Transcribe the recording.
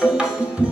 Música